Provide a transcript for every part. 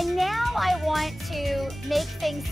And now I want to make things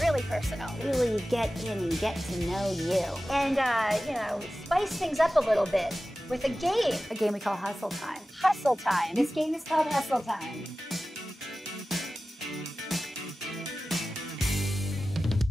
really personal. Really get in and get to know you. And, uh, you know, spice things up a little bit with a game. A game we call Hustle Time. Hustle time. This game is called Hustle Time.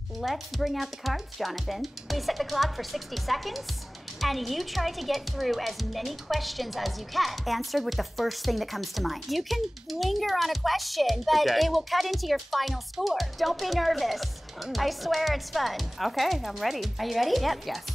Let's bring out the cards, Jonathan. We set the clock for 60 seconds, and you try to get through as many questions as you can. Answered with the first thing that comes to mind. You can linger on a question, but Okay. it will cut into your final score. Don't be nervous. I swear it's fun. Okay, I'm ready. Are you ready? Yep. Yes.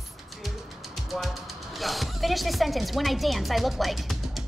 Two, one, go. Finish this sentence. When I dance, I look like.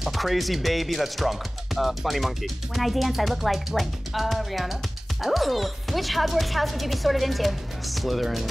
A crazy baby that's drunk. A funny monkey. When I dance, I look like blank. Uh, Rihanna. Oh, Which Hogwarts house would you be sorted into? Slytherin.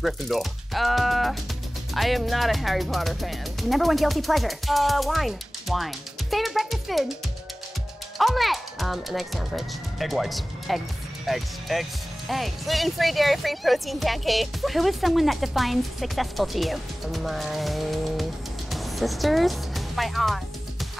Gryffindor. Uh, I am not a Harry Potter fan. number one guilty pleasure. Uh, wine. Wine. Favorite breakfast food? Omelette. Um, an egg sandwich. Egg whites. Eggs. Eggs. Eggs. Eggs. Gluten-free, dairy-free protein pancake. Who is someone that defines successful to you? My sisters. My aunt.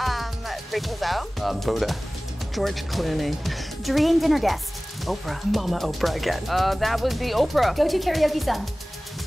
Um, Rachel Zoe. Uh, Buddha. George Clooney. Dream dinner guest. Oprah. Mama Oprah again. Uh, that would be Oprah. Go to karaoke song.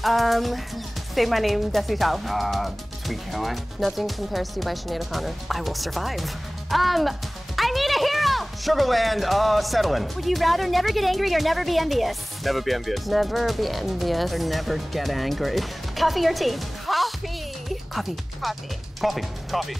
Um, say my name, Destiny Child. Uh, Sweet Caroline. Nothing compares to you by Sinead O'Connor. I will survive. Um, I need a hero. Sugarland. Uh, settling. Would you rather never get angry or never be envious? Never be envious. Never be envious. Or never get angry. Coffee or tea? Coffee. Coffee. Coffee. Coffee. Coffee.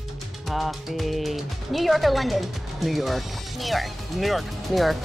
Coffee. New York or London? New York. New York. New York. New York.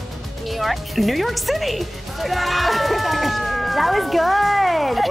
New York. New York City. That was good.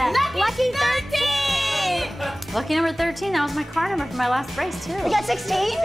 13. Lucky 13! Lucky number 13. That was my car number for my last race, too. We got 16?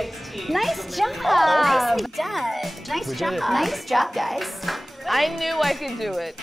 Nice job. Oh, nicely done. Nice job. Nice job, guys. I knew I could do it.